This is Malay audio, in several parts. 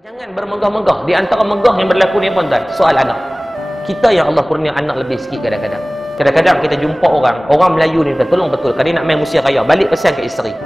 Jangan bermegah-megah. Di antara megah yang berlaku ni pun tuan, soal anak. Kita yang Allah kurnia anak lebih sikit kadang-kadang. Kadang-kadang kita jumpa orang, orang Melayu ni tolong betul. Kalau dia nak main musia raya, balik pesan ke isteri.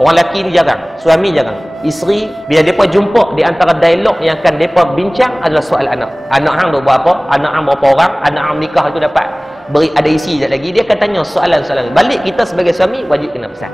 Orang lelaki ni jarang, suami jarang. Isteri, bila mereka jumpa di antara dialog yang akan mereka bincang adalah soal anak. Anak hang dah buat apa? Anak hang berapa orang? Anak hang nikah itu dapat beri ada isi sekejap lagi. Dia akan tanya soalan-soalan. Balik kita sebagai suami, wajib kena pesan.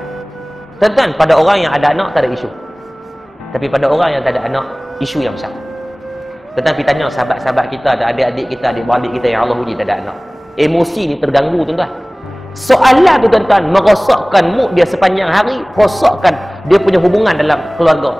Tuan-tuan, pada orang yang ada anak, tak ada isu. Tapi pada orang yang tak ada anak, isu yang besar. Tetapi tanya sahabat-sahabat kita, ada adik-adik kita, adik-beradik kita yang Allah uji tak ada anak. Emosi ni terganggu tuan-tuan. Soalan tu tuan-tuan merosakkan mood dia sepanjang hari, rosakkan dia punya hubungan dalam keluarga.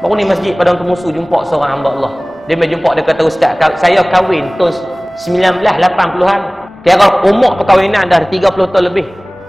Baru ni masjid pada untuk musuh jumpa seorang hamba Allah. Dia mai jumpa dia kata ustaz, saya kahwin tahun 1980-an. Kira umur perkahwinan dah 30 tahun lebih.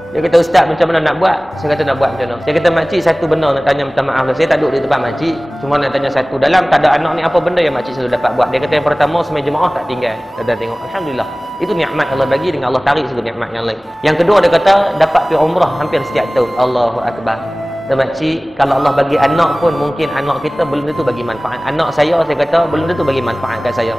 Dia kata ustaz macam mana nak buat? Saya kata nak buat macam mana? Saya kata makcik satu benda nak tanya minta maaf lah. Saya tak duduk di tempat makcik. Cuma nak tanya satu. Dalam tak ada anak ni apa benda yang makcik selalu dapat buat? Dia kata yang pertama semai jemaah tak tinggal. Dia tengok. Alhamdulillah. Itu nikmat Allah bagi dengan Allah tarik satu nikmat yang lain. Yang kedua dia kata dapat pergi umrah hampir setiap tahun. Allahu Akbar. Dan makcik kalau Allah bagi anak pun mungkin anak kita belum tentu bagi manfaat. Anak saya saya kata belum tentu bagi manfaat kat saya.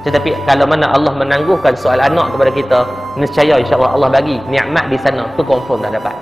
Tetapi kalau mana Allah menangguhkan soal anak kepada kita, nescaya insya-Allah Allah bagi nikmat di sana, tu confirm tak dapat.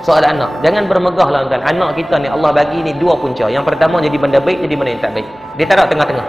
Soal anak, jangan bermegahlah tuan. Anak kita ni Allah bagi ni dua punca. Yang pertama jadi benda baik, jadi benda yang tak baik. Dia tak ada tengah-tengah.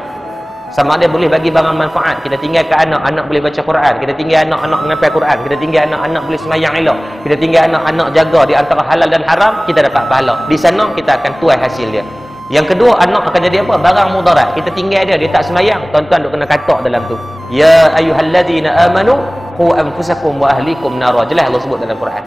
Sama ada boleh bagi barang manfaat. Kita tinggal ke anak, anak boleh baca Quran. Kita tinggal anak, anak mengampai Quran. Kita tinggal anak, anak boleh semayang elok. Kita tinggal anak, anak jaga di antara halal dan haram, kita dapat pahala. Di sana kita akan tuai hasil dia. Yang kedua, anak akan jadi apa? Barang mudarat. Kita tinggal dia, dia tak semayang. Tuan-tuan duk kena katak dalam tu. Ya ayyuhalladzina amanu qu anfusakum wa ahlikum nara. Jelas Allah sebut dalam Quran.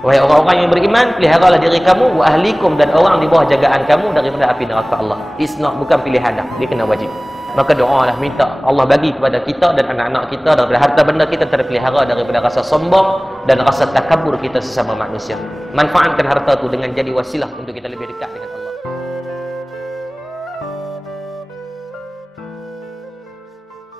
Wahai orang-orang yang beriman, peliharalah diri kamu wa ahlikum dan orang di bawah jagaan kamu daripada api neraka Allah. It's not bukan pilihan dah. Dia kena wajib. Maka doalah minta Allah bagi kepada kita dan anak-anak kita daripada harta benda kita terpelihara daripada rasa sombong dan rasa takabur kita sesama manusia. Manfaatkan harta tu dengan jadi wasilah untuk kita lebih dekat dengan Allah.